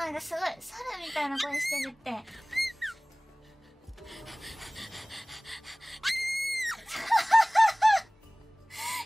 なんかすごい猿みたいな声してるって。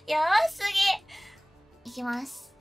やばすぎ。いきます。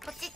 ポチッ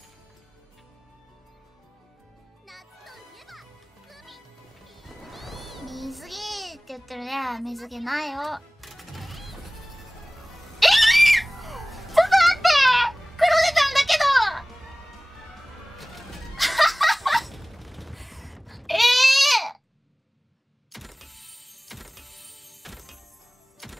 水着って言ってるね。水着ないよ。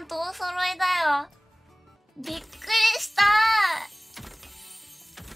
んとお揃いだよ。びっ